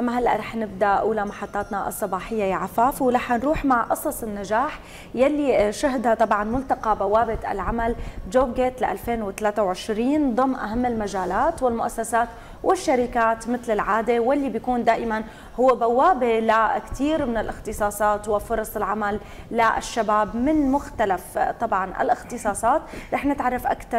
أما هلأ رح نبدأ أولى محطاتنا الصباحية يا عفاف ورح نروح مع قصص النجاح يلي شهدها طبعا ملتقى بوابة العمل جوب جيت ل 2023 ضم أهم المجالات والمؤسسات والشركات مثل العادة واللي بيكون دائما هو بوابة لكثير من الاختصاصات وفرص العمل للشباب من مختلف طبعا الاختصاصات. رح نتعرف أكثر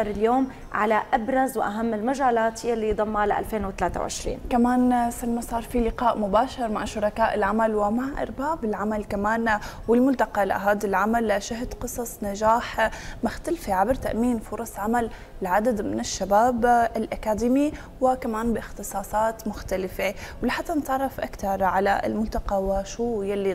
اليوم على أبرز وأهم المجالات يلي ضمها ل 2023 كمان سلمى صار في لقاء مباشر مع شركاء العمل ومع أرباب العمل كمان والملتقى لهذا العمل شهد قصص نجاح مختلفة عبر تأمين فرص عمل لعدد من الشباب الأكاديمي وكمان باختصاصات مختلفة ولحتى نتعرف أكثر على الملتقى وشو يلي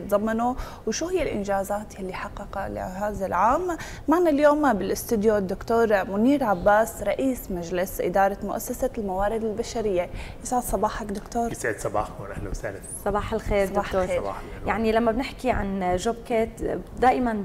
تضمنه وشو هي الإنجازات يلي حققها لهذا العام. معنا اليوم بالاستوديو الدكتور منير عباس رئيس مجلس إدارة مؤسسة الموارد البشرية. يسعد صباحك دكتور. يسعد صباحكم أهلا وسهلا. صباح الخير صباح دكتور. الخير. صباح النور. يعني لما بنحكي عن جوب كيت دائما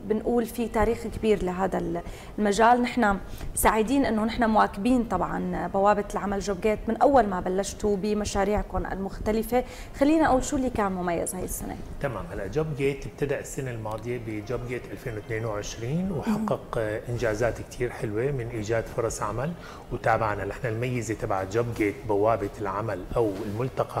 بنقول في تاريخ كبير لهذا المجال. نحن سعيدين إنه نحن مواكبين طبعا بوابة العمل جوب جيت من أول ما بلشتوا بمشاريعكم المختلفة. خلينا أقول شو اللي كان مميز هاي السنة؟ تمام. هلا جوب جيت ابتدى السنة الماضية بجوب جيت 2022 وحقق إنجازات كثير حلوة من إيجاد فرص عمل. وتابعنا نحن الميزة تبع جوب جيت بوابة العمل أو الملتقى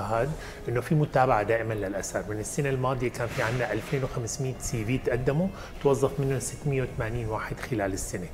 هذا إنه في متابعة دائما للاثر من السنة الماضية كان في عندنا 2500 سي في تقدموا توظف منهم 680 واحد خلال السنة.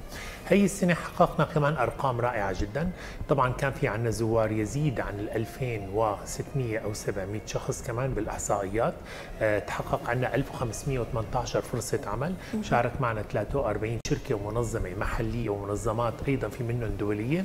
هي السنة حققنا كمان أرقام رائعة جدا. طبعا كان في عندنا زوار يزيد عن ال 2600 أو 700 شخص كمان بالإحصائيات. آه، تحقق عندنا 1518 فرصة عمل. شارك معنا 43 شركة ومنظمة محلية ومنظمات أيضا في منهم دولية.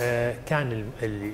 آه، كان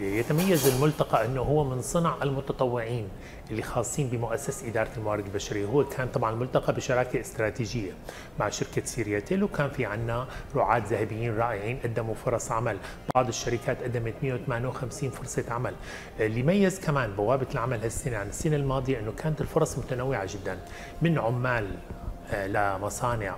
يتميز الملتقى إنه هو من صنع المتطوعين. اللي خاصين بمؤسسة إدارة الموارد البشرية. هو كان طبعا ملتقى بشراكة استراتيجية مع شركة سيرياتيل وكان في عندنا رعاة ذهبيين رائعين قدموا فرص عمل. بعض الشركات قدمت 158 فرصة عمل. اللي ميز كمان بوابة العمل هالسنة عن السنة الماضية إنه كانت الفرص متنوعة جدا. من عمال آه، لمصانع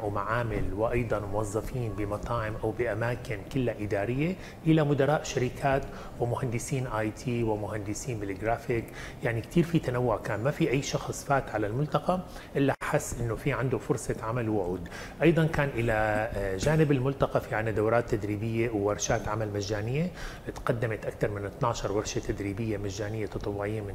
ومعامل وأيضا موظفين بمطاعم أو بأماكن كلها إدارية إلى مدراء شركات ومهندسين IT ومهندسين بالجرافيك. يعني كثير في تنوع. كان ما في أي شخص فات على الملتقى إلا حس إنه في عنده فرصة عمل ووعود. أيضا كان إلى جانب الملتقى في عندنا دورات تدريبية وورشات عمل مجانية. تقدمت أكثر من 12 ورشة تدريبية مجانية تطوعية من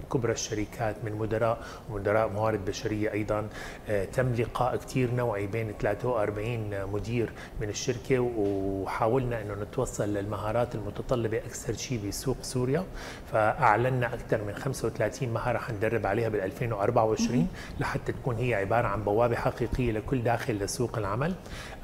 كبرى الشركات من مدراء ومدراء موارد بشرية أيضا. آه، تم لقاء كثير نوعي بين 43 مدير من الشركة وحاولنا إنه نتوصل للمهارات المتطلبة أكثر شيء بسوق سوريا. فأعلنا أكثر من 35 مهارة حندرب عليها بال 2024 لحتى تكون هي عبارة عن بوابة حقيقية لكل داخل لسوق العمل.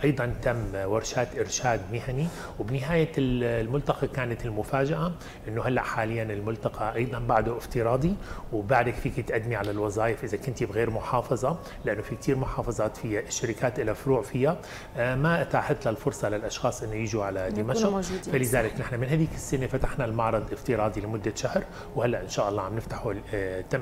أيضا تم ورشات إرشاد مهني وبنهاية الملتقى كانت المفاجأة إنه هلأ حاليا الملتقى أيضا بعده افتراضي. وبعدك فيك تقدمي على الوظائف إذا كنتي بغير محافظة لأنه في كثير محافظات فيها الشركات لها فروع فيها آه، ما اتاحت لها الفرصة للأشخاص إنه يجوا على دمشق. فلذلك نحن من هذيك السنة فتحنا المعرض افتراضي لمدة شهر وهلأ إن شاء الله عم نفتحه آه، تم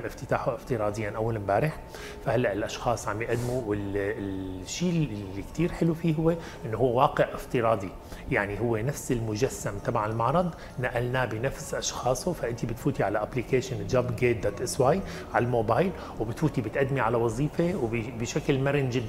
افتتاحه افتراضيا أول امبارح. فهلأ الأشخاص عم يقدموا والشيء اللي كثير حلو فيه هو إنه هو واقع افتراضي. يعني هو نفس المجسم تبع المعرض نقلناه بنفس أشخاصه. فانت بتفوتي على application Job Gate dot SY على الموبايل وبتفوتي بتقدمي على وظيفة وبشكل مرن جدا.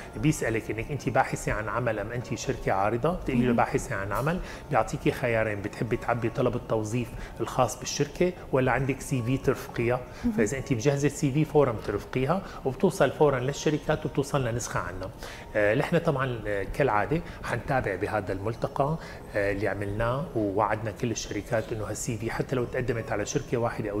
بيسألك إنك أنت باحثة عن عمل أم أنت شركة عارضة؟ بتقولي له باحثة عن عمل. بيعطيكي خيارين. بتحبي تعبي طلب التوظيف الخاص بالشركة ولا عندك CV ترفقيها؟ فإذا أنت مجهزة CV فورا بترفقيها وبتوصل فورا للشركات وبتوصل لنا نسخه عنها. آه، نحن طبعا كالعادة حنتابع بهذا الملتقى آه، اللي عملناه ووعدنا كل الشركات إنه هالسي في حتى لو تقدمت على شركة واحدة أو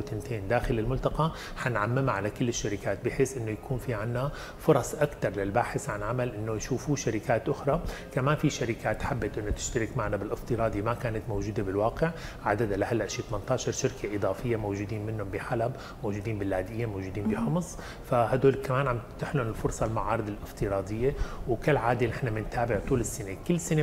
تنتين داخل الملتقى حنعممها على كل الشركات بحيث إنه يكون في عنا فرص أكثر للباحث عن عمل إنه يشوفوه شركات أخرى. كمان في شركات حبت إنه تشترك معنا بالافتراضي ما كانت موجودة بالواقع. عددها لهلأ شي 18 شركة إضافية موجودين منهم بحلب موجودين باللاذقيه موجودين بحمص. فهدول كمان عم لهم الفرصة المعارض الافتراضية. وكالعاده نحن بنتابع طول السنة. كل سنة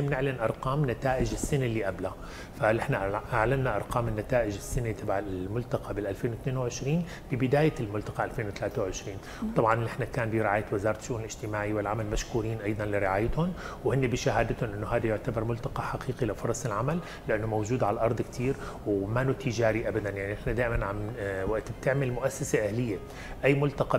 بنعلن أرقام نتائج السنة اللي قبلها. فنحن أعلنا أرقام النتائج السنة تبع الملتقى بال 2022 ببداية الملتقى 2023 طبعا نحن كان برعاية وزارة الشؤون الاجتماعيه الاجتماعي والعمل مشكورين أيضا لرعايتهم وهن بشهادتهم إنه هذا يعتبر ملتقى حقيقي لفرص العمل لأنه موجود على الأرض كثير وما تجاري ابدا. يعني إحنا دائما عم آه، وقت بتعمل مؤسسة أهلية أي ملتقى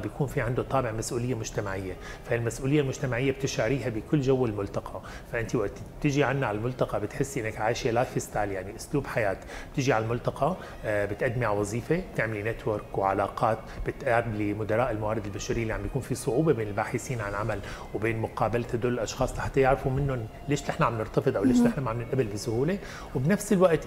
بيكون في عنده طابع مسؤولية مجتمعية. فالمسؤوليه المجتمعية بتشعريها بكل جو الملتقى. فانت وقت تيجي عنا على الملتقى بتحسي إنك عايشة lifestyle يعني أسلوب حياة. بتيجي على الملتقى آه، بتقدمي على وظيفة بتعملي network وعلاقات بتقابلي مدراء الموارد البشرية اللي عم بيكون في صعوبة بين الباحثين عن عمل وبين مقابلة هدول الأشخاص لحتى يعرفوا منهم ليش نحن عم نرتفض أو ليش نحن عم ننقبل بسهولة. وبنفس الوقت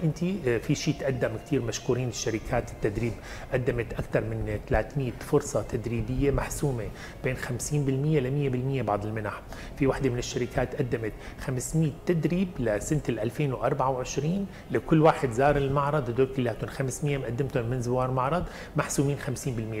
انت آه، في شيء تقدم كثير مشكورين الشركات التدريب. قدمت أكثر من 300 فرصة تدريبية محسومة بين 50% ل 100% بعض المنح. في وحدة من الشركات قدمت 500 تدريب لسنة 2024 لكل واحد زار المعرض هدول كلياتهم 500 مقدمتهم من زوار معرض محسومين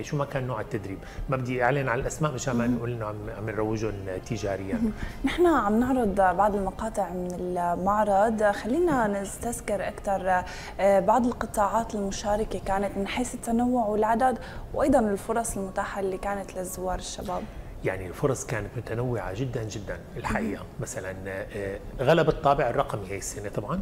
50% شو ما كان نوع التدريب. ما بدي أعلن على الأسماء مشان ما نقول إنه عم عم نروجهم تجاريا. نحن عم نعرض بعض المقاطع من المعرض. خلينا نستذكر أكثر آه، بعض القطاعات المشاركة كانت من حيث التنوع والعدد وأيضا الفرص المتاحة اللي كانت للزوار الشباب. يعني الفرص كانت متنوعة جدا جدا الحقيقة. مثلا آه، غلب الطابع الرقمي هي السنة طبعا.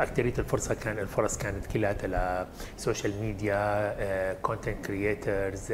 أكثرية الفرصة كان الفرص كانت كلها ل social media content creators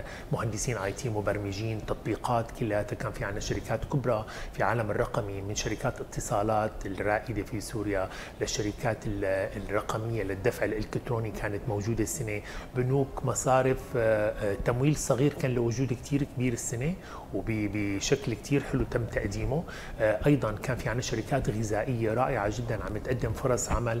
مهندسين IT مبرمجين تطبيقات كلها كان في عندنا شركات كبرى في عالم الرقمي من شركات اتصالات الرائدة في سوريا للشركات الرقمية للدفع الإلكتروني كانت موجودة السنة. بنوك مصارف آه، آه، تمويل صغير كان له وجود كثير كبير السنة. وب بشكل كثير حلو تم تقديمه. آه، أيضا كان في عنا شركات غذائية رائعة جدا عم تقدم فرص عمل.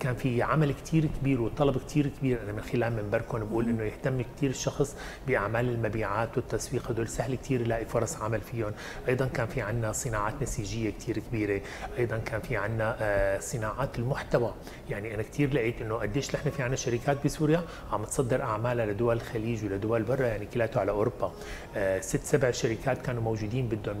كان في عمل كثير كبير وطلب كثير كبير. أنا من خلال منبركم بقول إنه يهتم كثير الشخص بأعمال المبيعات والتسويق. هدول سهل كثير يلاقي فرص عمل فيهم. أيضا كان في عنا صناعات نسيجية كثير كبيرة. أيضا كان في عنا آه، صناعات المحتوى. يعني أنا كثير لقيت إنه قديش نحن في عنا شركات بسوريا عم تصدر أعمالها لدول الخليج ولدول برا يعني كلياته على أوروبا. آه، ست سبع شركات كانوا موجودين بدهم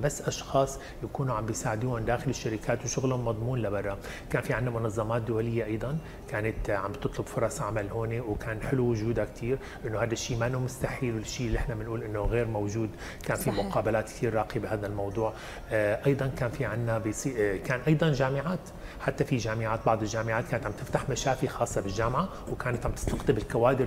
بس أشخاص يكونوا عم بيساعدوهم داخل الشركات وشغلهم مضمون لبرا. كان في عندنا منظمات دولية أيضا كانت عم تطلب فرص عمل هون وكان حلو وجودها كثير إنه هذا الشيء ما مستحيل والشيء اللي إحنا بنقول إنه غير موجود. كان في صحيح. مقابلات كثير راقية بهذا الموضوع. آه، أيضا كان في عندنا بيصي... آه، كان أيضا جامعات. حتى في جامعات بعض الجامعات كانت عم تفتح مشافي خاصة بالجامعة وكانت عم تستقطب الكوادر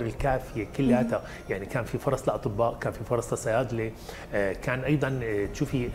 الكافية كلياتها. يعني كان في فرص لأطباء كان في فرص لصيادلة. آه، كان أيضا تشوفي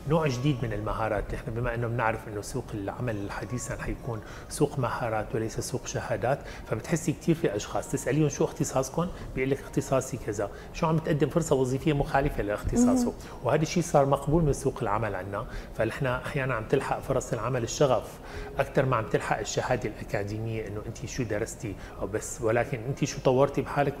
نوع جديد من المهارات. إحنا بما إنه بنعرف إنه سوق العمل حديثا حيكون سوق مهارات وليس سوق شهادات فبتحسي كثير في أشخاص. تسأليهم شو اختصاصكم بيقول لك اختصاصي كذا. شو عم تقدم؟ فرصة وظيفية مخالفة لإختصاصه. وهذا الشيء صار مقبول من سوق العمل عندنا فنحن أحيانا عم تلحق فرص العمل الشغف أكثر ما عم تلحق الشهادة الأكاديمية إنه أنت شو درستي أو بس. ولكن أنت شو طورتي بحالك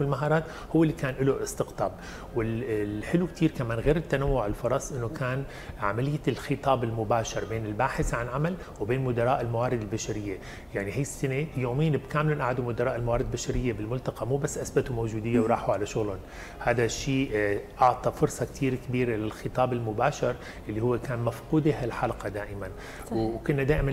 والمهارات هو اللي كان له استقطاب. والحلو كثير كمان غير التنوع الفرص إنه كان عملية الخطاب المباشر بين الباحث عن عمل وبين مدراء الموارد البشرية. يعني هي السنة يومين بكامل قعدوا مدراء الموارد البشرية بالملتقى مو بس أثبتوا موجودية وراحوا على شغلهم. هذا الشيء آه، أعطى فرصة كثير كبيرة للخطاب المباشر اللي هو كان مفقود هالحلقة دائما. صحيح. وكنا دائما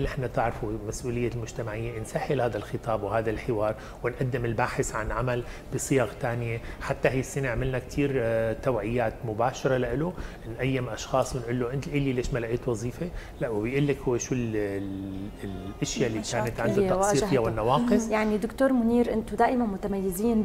نحن تعرفوا مسؤولية المجتمعية نسهل هذا الخطاب وهذا الحوار ونقدم الباحث عن عمل بصيغ ثانية حتى هي السنة عملنا كثير آه، توعيات مباشرة له نقيم أشخاص ونقول له أنت لي ليش ما لقيت وظيفة؟ لا وبيقول لك هو شو الأشياء اللي كانت عنده تقصير فيها والنواقص يعني دكتور منير أنتم دائما متميزين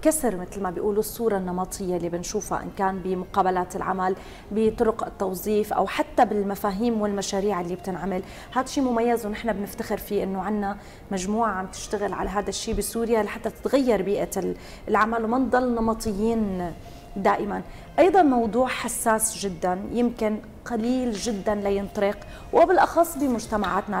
بكسر مثل ما بيقولوا الصورة النمطية اللي بنشوفها إن كان بمقابلات العمل بطرق التوظيف أو حتى بالمفاهيم والمشاريع اللي بتنعمل. هذا شيء مميز ونحن بنفتخر فيه إنه عندنا مجموعة عم تشتغل على هذا الشيء بسوريا لحتى تتغير بيئة العمل وما نضل نمطيين دائما. أيضا موضوع حساس جدا يمكن قليل جدا لينطرق وبالأخص بمجتمعاتنا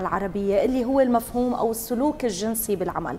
العربية اللي هو المفهوم أو السلوك الجنسي بالعمل.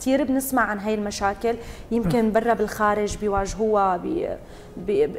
كثير بنسمع عن هاي المشاكل يمكن برا بالخارج بيواجهوها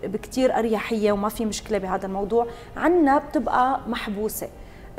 بكثير أريحية وما في مشكلة بهذا الموضوع. عنا بتبقى محبوسة.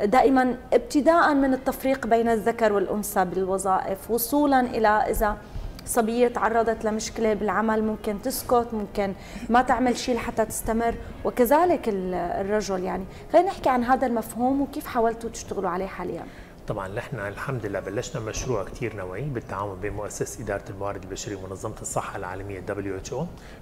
دائما ابتداء من التفريق بين الذكر والأنثى بالوظائف وصولا إلى إذا صبية تعرضت لمشكلة بالعمل ممكن تسكت ممكن ما تعمل شيء لحتى تستمر وكذلك الرجل يعني. خلينا نحكي عن هذا المفهوم وكيف حاولتوا تشتغلوا عليه حاليا. طبعا نحن الحمد لله بلشنا مشروع كثير نوعي بالتعاون بين مؤسسة إدارة الموارد البشرية ومنظمة الصحة العالمية WHO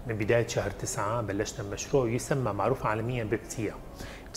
من بداية شهر تسعة بلشنا مشروع يسمى معروف عالميا ببسيا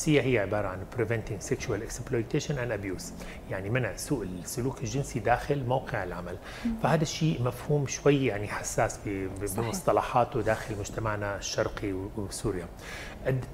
بسيا هي عبارة عن Preventing Sexual Exploitation and Abuse يعني منع سوء السلوك الجنسي داخل موقع العمل. فهذا الشيء مفهوم شوي يعني حساس بمصطلحاته داخل مجتمعنا الشرقي وسوريا.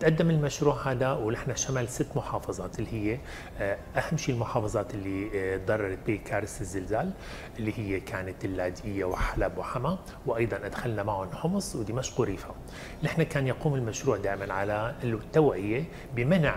تقدم المشروع هذا ونحن شمل ست محافظات اللي هي آه، أهم شيء المحافظات اللي آه، تضررت بكارثه الزلزال اللي هي كانت اللاذقيه وحلب وحما وأيضا أدخلنا معهم حمص ودمشق وريفا. نحن كان يقوم المشروع دائما على التوعية بمنع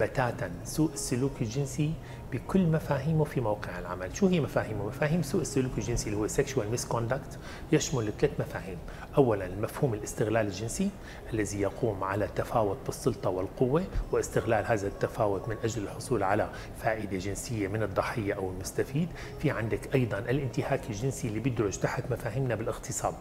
بتاتا سوء السلوك الجنسي بكل مفاهيمه في موقع العمل. شو هي مفاهيمه؟ مفاهيم سوء السلوك الجنسي اللي هو sexual misconduct يشمل ثلاث مفاهيم. أولا المفهوم الاستغلال الجنسي الذي يقوم على التفاوت بالسلطة والقوة واستغلال هذا التفاوت من أجل الحصول على فائدة جنسية من الضحية أو المستفيد. في عندك أيضا الانتهاك الجنسي اللي بيدرج تحت مفاهيمنا بالاغتصاب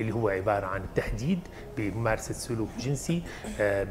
اللي هو عبارة عن التهديد بممارسة سلوك جنسي آه،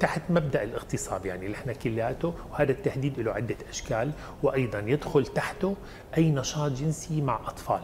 تحت مبدأ الاغتصاب يعني اللي إحنا كلياته وهذا التهديد له عدة أشكال وأيضا يدخل تحته أي نشاط جنسي مع أطفال.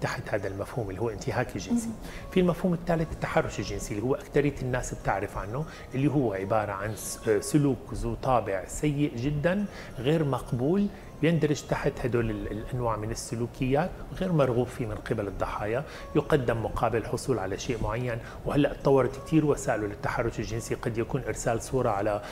تحت هذا المفهوم اللي هو انتهاك الجنسي في المفهوم الثالث التحرش الجنسي اللي هو أكثرية الناس بتعرف عنه اللي هو عبارة عن سلوك ذو طابع سيء جدا غير مقبول بيندرج تحت هدول الأنواع من السلوكيات غير مرغوب فيه من قبل الضحايا يقدم مقابل الحصول على شيء معين. وهلأ تطورت كثير وسائل للتحرش الجنسي. قد يكون إرسال صورة على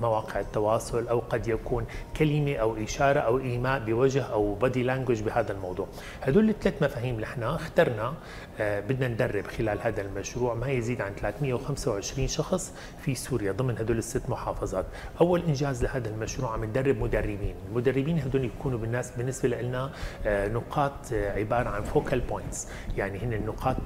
مواقع التواصل أو قد يكون كلمة أو إشارة أو إيماء بوجه أو بادي لانجوج بهذا الموضوع. هدول الثلاث مفاهيم إحنا اخترنا آه، بدنا ندرب خلال هذا المشروع. ما يزيد عن 325 شخص في سوريا ضمن هدول الست محافظات. أول إنجاز لهذا المشروع عم ندرب مدربين المدربين هدول يكونوا بالناس بالنسبة لنا آه، نقاط آه، عبارة عن focal points يعني هن نقاط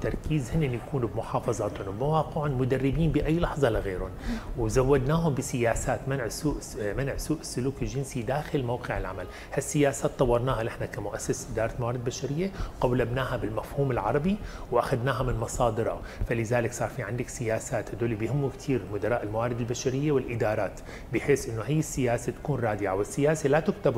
تركيز هن يكونوا بمحافظاتهم ومواقعهم مدربين بأي لحظة لغيرهم. وزودناهم بسياسات منع سوء آه، منع سوء السلوك الجنسي داخل موقع العمل. هالسياسات طورناها نحن كمؤسسه إدارة موارد بشرية قولبناها بالمفهوم العربي وأخذناها من مصادرها فلذلك صار في عندك سياسات هدول بيهموا كثير مدراء الموارد البشرية والإدارات بحيث إنه هي السياسة تكون رادعه والسياسة لا تكتب تكتب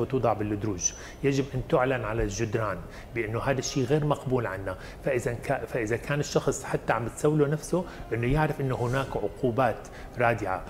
وتوضع بالدروج. يجب أن تعلن على الجدران بأنه هذا الشيء غير مقبول عنا. فإذا فإذا كان الشخص حتى عم تسوي له نفسه أنه يعرف أنه هناك عقوبات رادعة.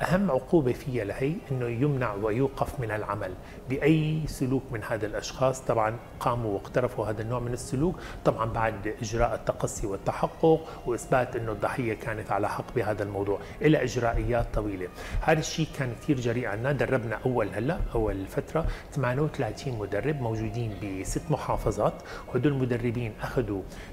أهم عقوبة فيها لهي أنه يمنع ويوقف من العمل بأي سلوك من هذا الأشخاص. طبعا قاموا واقترفوا هذا النوع من السلوك طبعا بعد إجراء التقصي والتحقق وإثبات أنه الضحية كانت على حق بهذا الموضوع إلى إجرائيات طويلة. هذا الشيء كان كثير جريء عنا دربنا أول هلأ أول فترة 38 مدرب موجودين بست محافظات. وهدول المدربين أخذوا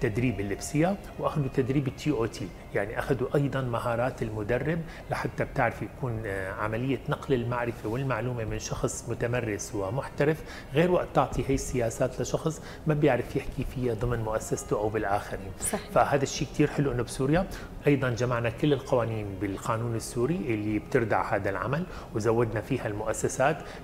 تدريب اللبسية وأخذوا تدريب التي أو تي. يعني أخذوا أيضا مهارات المدرب لحتى بتعرف يكون آه، عملية نقل المعرفة والمعلومة من شخص متمرس ومحترف غير وقت تعطي هي السياسات لشخص ما بيعرف يحكي فيها ضمن مؤسسته أو بالآخرين. صح. فهذا الشيء كثير حلو إنه بسوريا. أيضا جمعنا كل القوانين بالقانون السوري اللي بتردع هذا العمل وزودنا فيها المؤسسات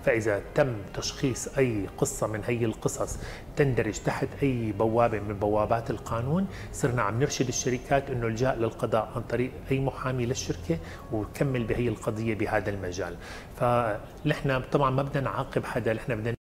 فإذا تم تشخيص أي قصة من هي القصص تندرج تحت أي بوابة من بوابات القانون صرنا عم نرشد الشركات إنه الجاء للقضاء عن طريق أي محامي للشركة وكمل بهي القضية بهذا المجال. فنحن طبعا ما بدنا نعاقب حدا نحن بدنا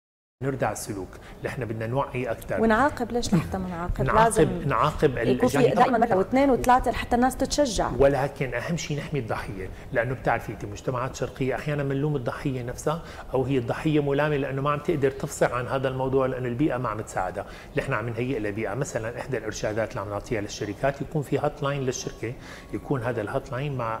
نردع السلوك. نحن بدنا نوعي أكثر ونعاقب ليش لحتى ما نعاقب؟ نعاقب لازم نعاقب يكون في دائما مثلا واثنين وثلاثة لحتى الناس تتشجع. ولكن أهم شيء نحمي الضحية لأنه بتعرفي انت مجتمعات شرقية أحيانا بنلوم الضحية نفسها أو هي الضحية ملامة لأنه ما عم تقدر تفصح عن هذا الموضوع لأنه البيئة ما عم تساعدها. نحن عم نهيئ لبيئة. مثلا إحدى الإرشادات اللي عم نعطيها للشركات يكون في hotline للشركة يكون هذا ال hotline مع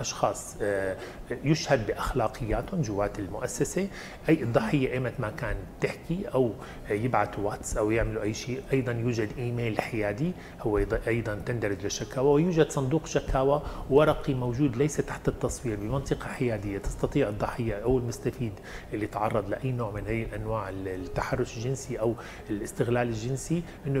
أشخاص آه، يشهد بأخلاقياتهم جوات المؤسسة. أي الضحية إيمت ما كان تحكي أو يبعثوا واتس أو يعملوا أي شيء. أيضا يوجد إيميل حيادي هو أيضا تندرج للشكاوى ويوجد صندوق شكاوى ورقي موجود ليس تحت التصوير بمنطقة حيادية. تستطيع الضحية أو المستفيد اللي تعرض لأي نوع من هي انواع التحرش الجنسي أو الاستغلال الجنسي إنه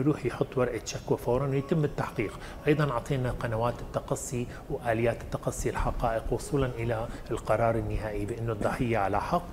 يروح يحط ورقة شكوى فورا ويتم التحقيق. أيضا أعطينا قنوات التقصي وآليات التقصي الحقائق وصولا إلى القرار النهائي بانه الضحية على حق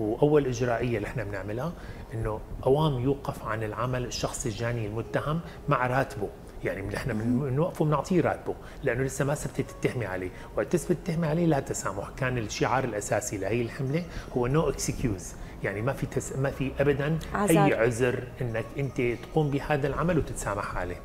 وأول إجرائية اللي إحنا بنعملها. إنه أوام يوقف عن العمل الشخص الجاني المتهم مع راتبه. يعني نحن بنوقفه بنعطيه راتبه لأنه لسه ما ثبتت التهمه عليه، وقت تثبت التهمه عليه لا تسامح، كان الشعار الأساسي لهي الحملة هو no no excuse، يعني ما في تس... ما في ابدا عذر. اي عذر إنك أنت تقوم بهذا العمل وتتسامح عليه.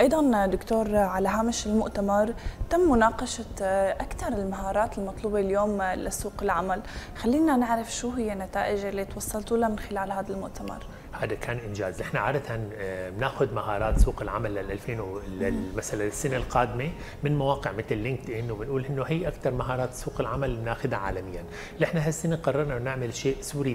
أيضا دكتور على هامش المؤتمر تم مناقشة أكثر المهارات المطلوبة اليوم لسوق العمل. خلينا نعرف شو هي النتائج اللي توصلتوا لها من خلال هذا المؤتمر. هذا كان إنجاز، نحن عادة آه، بناخذ مهارات سوق العمل لل 2000 و- لل- مثلا السنة القادمة من مواقع مثل لينكد ان وبنقول إنه هي أكثر مهارات سوق العمل اللي بناخذها عالميا، نحن هالسنة قررنا نعمل شيء سوري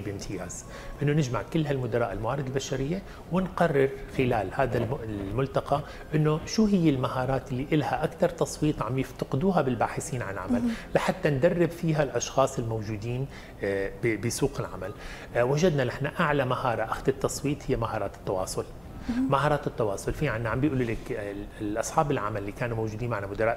بامتياز، إنه نجمع كل هالمدراء الموارد البشرية ونقرر خلال هذا الم- الملتقى إنه شو هي المهارات اللي لها أكثر تصويت عم يفتقدوها بالباحثين عن عمل، لحتى ندرب فيها الأشخاص الموجودين آه، بسوق العمل. آه، وجدنا نحن أعلى مهارة أخذت التصويت هي مهارات التواصل. مهارات التواصل في عنا عم بيقولوا لك الأصحاب العمل اللي كانوا موجودين معنا مدراء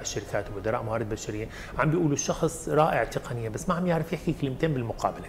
الشركات ومدراء موارد بشريه عم بيقولوا الشخص رائع تقنيا بس ما عم يعرف يحكي كلمتين بالمقابلة.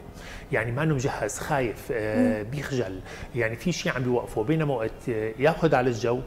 يعني ما إنه مجهز خايف آه، بيخجل. يعني في شيء عم بيوقفه بينما وقت ياخذ على الجو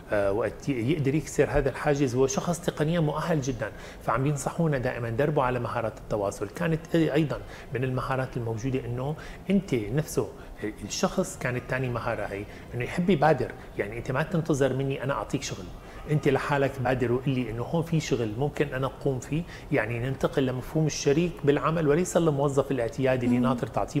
آه، وقت يقدر يكسر هذا الحاجز هو شخص تقنيا مؤهل جدا. فعم ينصحونا دائما دربوا على مهارات التواصل. كانت أيضا من المهارات الموجودة إنه أنت نفسه الشخص كانت ثاني مهاره هي. إنه يحب يبادر. يعني أنت ما تنتظر مني أنا أعطيك شغل. أنت لحالك بادر وقل لي إنه هون في شغل ممكن أنا أقوم فيه. يعني ننتقل لمفهوم الشريك بالعمل وليس الموظف الاعتيادي اللي ناطر تعطيه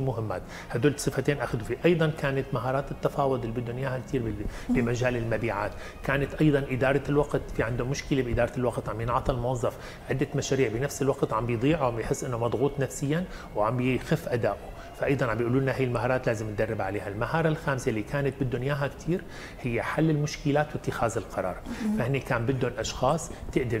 مهمات. هدول صفتين أخذوا فيه. أيضا كانت مهارات التفاوض اللي بدهم إياها كثير بمجال المبيعات. كانت أيضا إدارة الوقت. في عنده مشكلة بإدارة الوقت. عم ينعطى الموظف عدة مشاريع. بنفس الوقت عم بيضيع وعم يحس إنه مضغوط نفسيا وعم يخف اداؤه فايضا عم بيقولوا لنا هي المهارات لازم ندرب عليها، المهارة الخامسة اللي كانت بدهم إياها كثير هي حل المشكلات واتخاذ القرار، فهن كان بدهم أشخاص تقدر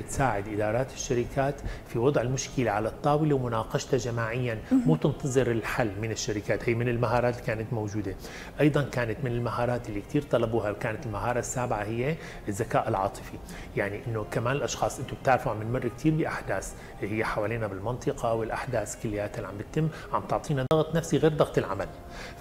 تساعد إدارات الشركات في وضع المشكلة على الطاولة ومناقشتها جماعيا، مو تنتظر الحل من الشركات، هي من المهارات اللي كانت موجودة. أيضا كانت من المهارات اللي كثير طلبوها كانت المهارة السابعة هي الذكاء العاطفي، يعني إنه كمان الأشخاص أنتم بتعرفوا عم نمر كثير بأحداث هي حوالينا بالمنطقة والأحداث كلياتها اللي عم بتتم عم تعطينا ضغط نفسي. غير ضغط العمل.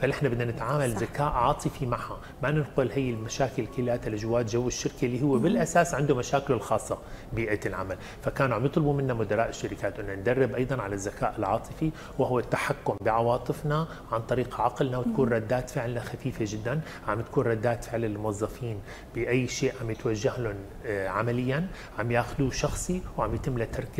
فنحن بدنا نتعامل صح. ذكاء عاطفي معها. ما ننقل هي المشاكل كلياتها لجوات جو الشركة اللي هو بالأساس عنده مشاكله الخاصة بيئة العمل. فكانوا عم يطلبوا منا مدراء الشركات إنه ندرب أيضا على الذكاء العاطفي وهو التحكم بعواطفنا عن طريق عقلنا وتكون ردات فعلنا خفيفة جدا. عم تكون ردات فعل الموظفين بأي شيء عم يتوجه لهم آه، عمليا عم ياخذوه شخصي وعم يتم له ترك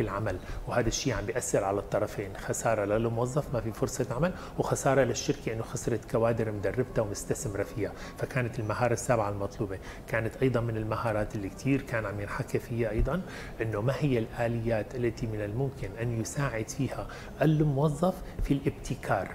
العمل. وهذا الشيء عم بيأثر على الطرفين. خسارة للموظف ما في فرصة عمل. وخسارة للشركة انه خسرت كوادر مدربتها ومستثمرة فيها. فكانت المهارة السابعة المطلوبة. كانت أيضا من المهارات اللي كثير كان عم ينحكى فيها أيضا إنه ما هي الآليات التي من الممكن أن يساعد فيها الموظف في الابتكار.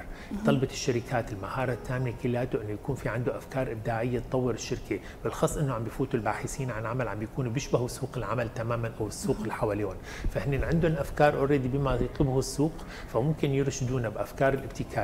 طلبت الشركات المهارة الثامنة كلياته إنه يكون في عنده أفكار إبداعية تطور الشركة. بالاخص إنه عم بفوتوا الباحثين عن عمل عم بيكونوا بيشبهوا سوق العمل تماما أو السوق اللي حواليهم فهن عندهم أفكار اوريدي بما يطلبه السوق فممكن يرشدونا بأفكار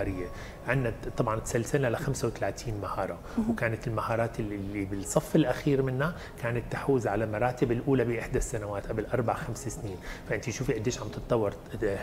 الابتكاريه عندنا طبعا تسلسلنا ل 35 مهارة. وكانت المهارات اللي بالصف الأخير منها كانت تحوز على مراتب الأولى بإحدى السنوات قبل أربع خمس سنين. فأنت شوفي قديش عم تتطور.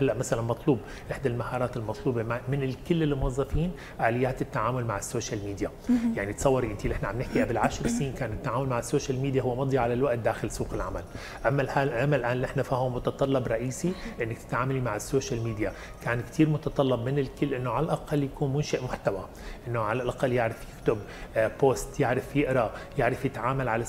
هلأ مثلا مطلوب إحدى المهارات المطلوبة من الكل الموظفين آليات التعامل مع ال social media. يعني تصوري أنت اللي إحنا عم نحكي قبل 10 سنين كان التعامل مع ال social media هو مضي على الوقت داخل سوق العمل. أما الحال أما الآن نحن فهو متطلب رئيسي إنك تتعاملي مع ال social media. كان كثير متطلب من الكل إنه على الأقل يكون منشئ محتوى. إنه على الأقل يعرف يكتب آه، post يعرف يقرأ يعرف يتعامل على ال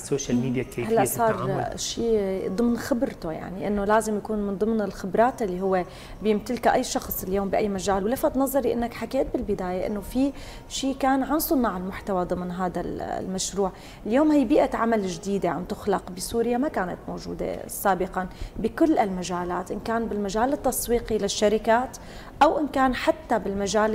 social media كيفية هلا صار شيء ضمن خبرته يعني إنه لازم يكون من ضمن الخبرات اللي هو بيمتلكها أي شخص اليوم بأي مجال. ولفت نظري إنك حكيت بالبداية إنه في شيء كان عن صناع المحتوى ضمن هذا المشروع. اليوم هي بيئة عمل جديدة عم تخلق بسوريا ما كانت موجودة سابقا بكل المجالات إن كان بالمجال التسويقي للشركات أو إن كان حتى بالمجال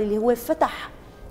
اللي هو فتح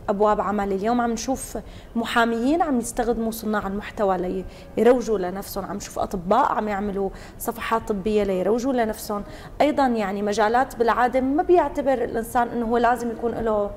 أبواب عمل. اليوم عم نشوف محاميين عم يستخدموا صناع المحتوى ليروجوا لنفسهم. عم نشوف أطباء عم يعملوا صفحات طبية ليروجوا لنفسهم. أيضا يعني مجالات بالعادة ما بيعتبر الإنسان إنه هو لازم يكون له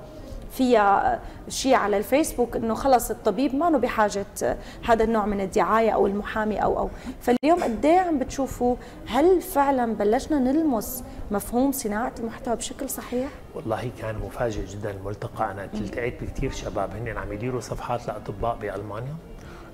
فيها شيء على الفيسبوك إنه خلص الطبيب ما بحاجة هذا النوع من الدعاية أو المحامي أو أو. فاليوم قد إيه عم بتشوفوا هل فعلا بلشنا نلمس مفهوم صناعة المحتوى بشكل صحيح؟ والله كان مفاجئ جدا الملتقى. أنا التقيت بكثير شباب. هن عم يديروا صفحات لأطباء بألمانيا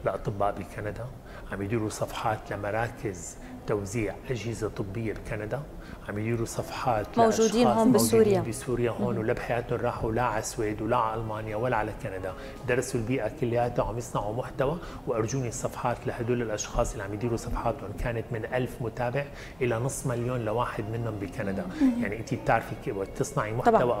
لأطباء بكندا. عم يديروا صفحات لمراكز توزيع أجهزة طبية بكندا. عم يديروا صفحات موجودين هون بسوريا. بسوريا هون ولا بحياتهم راحوا لا على السويد ولا على ألمانيا ولا على كندا. درسوا البيئة كلياتها وعم يصنعوا محتوى وأرجوني الصفحات لهدول الأشخاص اللي عم يديروا صفحاتهم. كانت من ألف متابع إلى نص مليون لواحد منهم بكندا. يعني انت بتعرفي كيف تصنعي محتوى طبعا.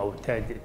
أو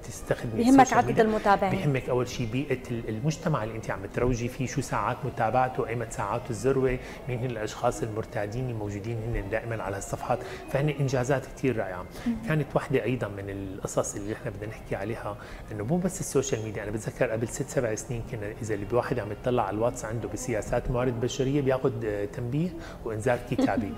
تستخدمي بيهمك عدد المتابعين. بيهمك أول شيء بيئة المجتمع اللي انت عم تروجي فيه شو ساعات متابعته ايمت ساعات الذروة مين هن الأشخاص المرتادين الموجودين هن دائما على الصفحات فهن إنجازات كثير رائعة. كانت واحدة أيضا من القصص اللي إحنا بدنا نحكي عليها إنه مو بس ال social media. أنا بتذكر قبل ست سبع سنين كنا إذا اللي بواحد عم يطلع على الواتس عنده بسياسات موارد بشرية بياخذ تنبيه وإنذار كتابي.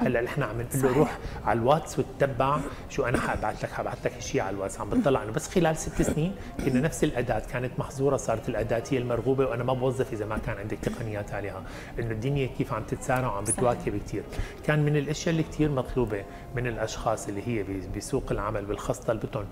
هلأ نحن عم نقول له روح على الواتس وتتبع شو أنا حابعت لك حابعت لك شيء على الواتس. عم بتطلع إنه بس خلال ست سنين كنا نفس الأداة. كانت محظورة صارت الأداة هي المرغوبة وأنا ما بوظف إذا ما كان عندك تقنيات عليها. إنه الدنيا كيف عم تتسارع وعم بتواكب كثير كان من الأشياء اللي كثير مطلوبة من الأشخاص اللي هي بسوق العمل بالخاص طلبتهم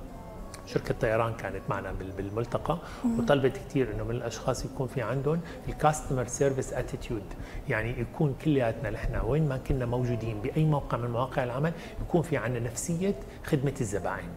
شركة طيران كانت معنا بالملتقى. وطلبت كثير إنه من الأشخاص يكون في عندهم ال customer service attitude يعني يكون كلياتنا نحن وين ما كنا موجودين بأي موقع من مواقع العمل يكون في عندنا نفسية خدمة الزبائن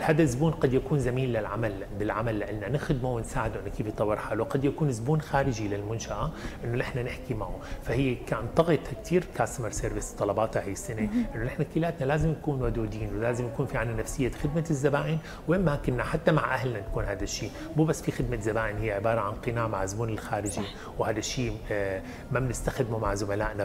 هذا الزبون قد يكون زميل للعمل بالعمل لنا نخدمه ونساعده إنه كيف يطور حاله. قد يكون زبون خارجي للمنشأة إنه نحن نحكي معه. فهي كان ضغط كثير customer service طلباتها هي السنة. إنه نحن كلياتنا لازم نكون ودودين ولازم يكون في عندنا نفسية خدمة الزبائن وين ما كنا حتى مع أهلنا نكون هذا الشيء. مو بس في خدمة زبائن هي عبارة عن قناع مع زبون الخارجي وهذا الشيء آه، ما بنستخدمه مع زملائنا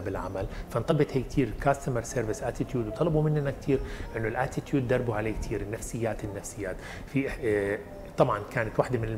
بالعمل. فانطلبت هي كثير customer service attitude وطلبوا مننا كثير إنه ال attitude دربوا عليه كثير النفسيات النفسيات. في آه، طبعا كانت واحدة من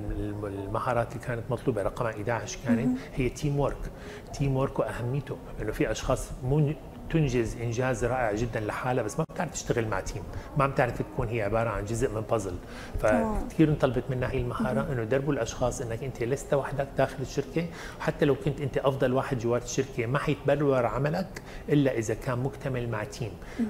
المهارات اللي كانت مطلوبة رقم 11 كانت هي teamwork teamwork وأهميته. إنه في أشخاص مو تنجز إنجاز رائع جدا لحالها بس ما بتعرف تشتغل مع team. ما بتعرف تكون هي عبارة عن جزء من بازل فكثير انطلبت منا هي المهارة إنه دربوا الأشخاص إنك أنت لست وحدك داخل الشركة. وحتى لو كنت أنت أفضل واحد جوات الشركة ما حيتبرر عملك إلا إذا كان مكتمل مع team.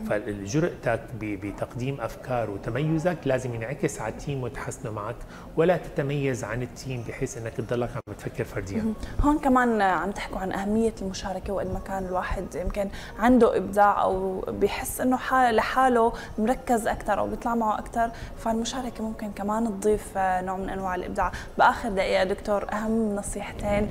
فجرأتك بتقديم أفكار وتميزك لازم ينعكس على ال team وتحسنه معك. ولا تتميز عن ال team بحيث إنك تضلك عم تفكر فرديا. هون كمان عم تحكوا عن أهمية المشاركة وقد ما كان الواحد يمكن عنده إبداع أو بحس إنه حال لحاله مركز أكثر أو بيطلع معه أكثر فالمشاركة ممكن كمان تضيف نوع من أنواع الإبداع. بآخر دقيقة دكتور أهم نصيحتين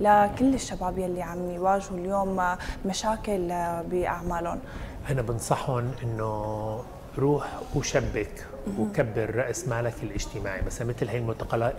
لكل الشباب يلي عم يواجهوا اليوم مشاكل بأعمالهم. أنا بنصحهم إنه روح وشبك وكبر رأس مالك الاجتماعي. مثلا مثل هي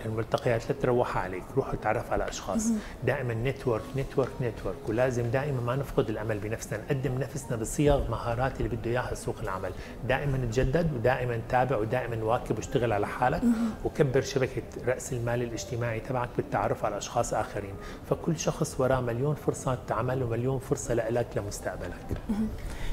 الملتقيات لا تروح عليك روح وتعرف على أشخاص. دائما network network network ولازم دائما ما نفقد الأمل بنفسنا نقدم نفسنا بصيغ مهارات اللي بده إياها سوق العمل. دائما تجدد ودائما تابع ودائما واكب واشتغل على حالك. وكبر شبكة رأس المال الاجتماعي تبعك بالتعرف على أشخاص آخرين. فكل شخص وراه مليون فرصة عمل ومليون فرصة لك لمستقبلك.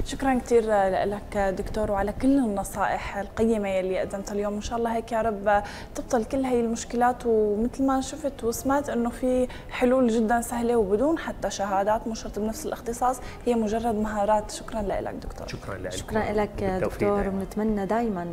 شكرا كثير لك دكتور وعلى كل النصائح القيمة اللي قدمتها اليوم. إن شاء الله هيك يا رب تبطل كل هي المشكلات. ومثل ما شفت وسمعت إنه في حلول جدا سهلة وبدون حتى شهادات مو شرط بنفس الاختصاص. هي مجرد مهارات. شكرا لك دكتور. شكرا لك. شكرا لك دكتور. وبنتمنى دائما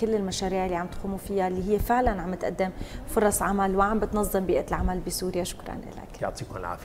كل المشاريع اللي عم تقوموا فيها اللي هي فعلا عم تقدم فرص عمل وعم بتنظم بيئة العمل بسوريا. شكرا لك. يعطيكم العافية.